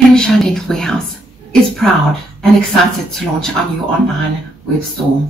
Henry Warehouse is proud and excited to launch our new online web store.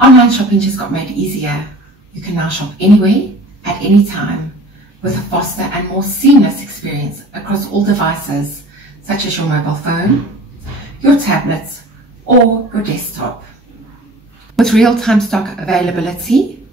Online shopping just got made easier. You can now shop anywhere, at any time, with a faster and more seamless experience across all devices, such as your mobile phone, your tablets, or your desktop. With real-time stock availability,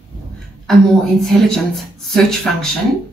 a more intelligent search function,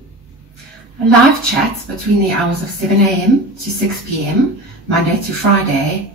live chats between the hours of 7 a.m. to 6 p.m., Monday to Friday,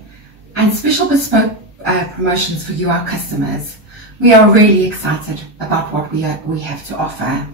and special bespoke uh, promotions for you, our customers. We are really excited about what we, are, we have to offer.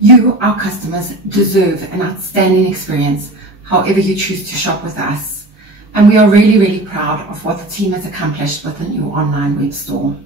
You, our customers, deserve an outstanding experience, however you choose to shop with us. And we are really, really proud of what the team has accomplished with the new online web store.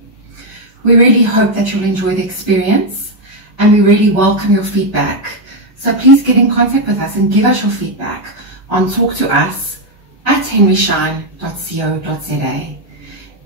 We really hope that you'll enjoy the experience and we really welcome your feedback. So please get in contact with us and give us your feedback on talk to us at henryschein.co.za.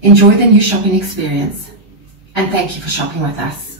Enjoy the new shopping experience and thank you for shopping with us.